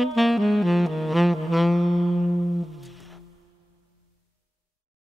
Thank